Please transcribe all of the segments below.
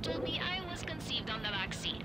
told me I was conceived on the vaccine.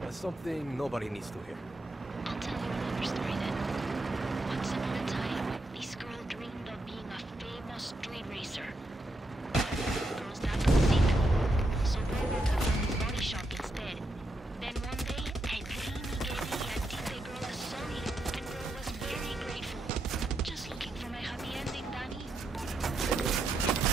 That's something nobody needs to hear.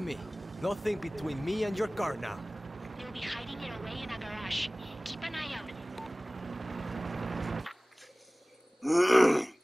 Yami, nothing between me and your car now. They'll be hiding it away in a garage. Keep an eye out.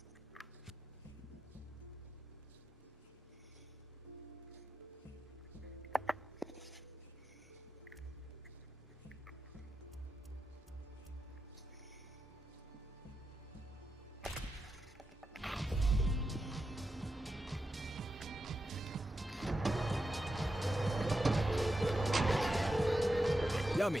Yami,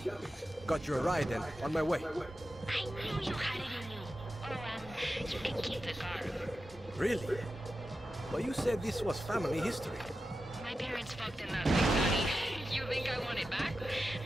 got you a ride and on my way. I knew you had it in you. Oh, um, you can keep the car. Really? But you said this was family history. My parents fucked in that thing, Daddy. You think I want it back?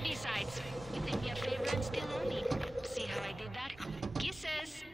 Besides, you did me a favor and still owe me. See how I did that? Kisses!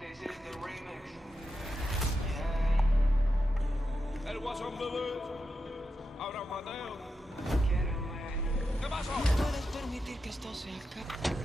This is the remix. El guasón bebé. Ahora Mateo. Get away. ¿Qué pasó? No puedes permitir que esto se acabe.